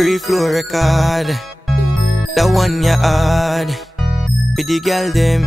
Free flow record. That one you had. With the girl them.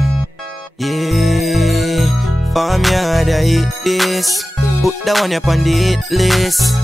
Yeah. Farm yard I eat this. Put that one up on the hit list.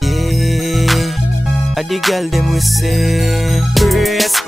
Yeah. And the girl them we say.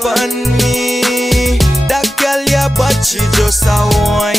Pon me. That girl yeah but she just a wine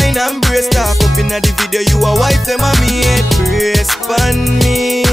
wine and brace. Talk up inna the video you a wife them a mate Brace pon me.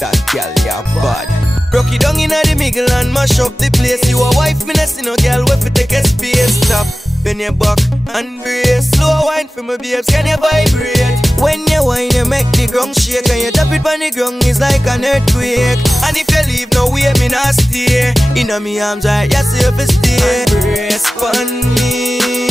That girl ya bad. Broke it down inna the middle and mash up the place. You a wife me see no girl we fi take a space? Stop Bend your back and brace. Slow wine for my babes, can you vibrate? When you wine, you make the ground shake And you tap it on the ground, it's like an earthquake. And if you leave, no way, me not stay. Inna me arms, right, you safe to stay. Brace pon me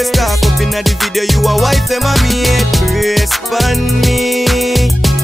brace Talk up inna the video, you a wife, them a mate Brace pon me.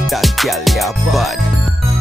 That girl, yeah, bad.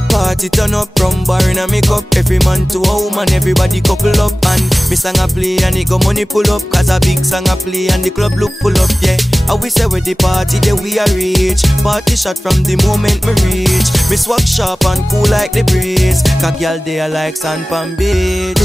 Party turn up from bar in a make up Every man to a woman, everybody couple up. And me song a play and it go money pull up. Cause a big song a play and the club look full up, yeah. I we say with the party that we are reach. Party shot from the moment me reach. Me swag sharp and cool like the breeze. Cause girl they are like sand pan beach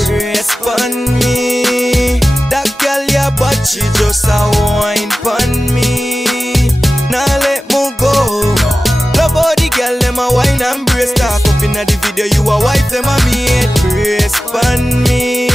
video you a wife them a mate Brace pon me.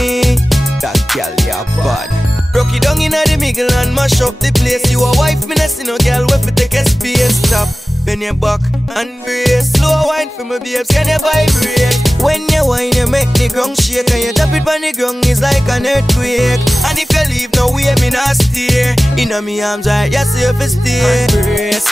That girl ya bad. Broke it down inna the middle and mash up the place. You a wife me nah see no girl we fi take a space. Stop Bend your back and brace. Slow wine for my babes, can you vibrate? When you wine, you make the ground shake. And you tap it on the ground, it's like an earthquake. And if you leave, no way, me not stay. Inna me arms, right, you safe to stay. And brace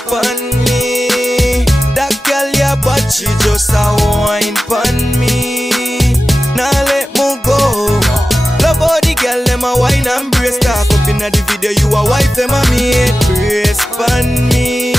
me. That girl, yeah, but she just a wine and brace. Talk up inna the video, you a wife, them a mate Brace pon me.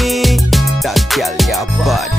That girl, yeah, bad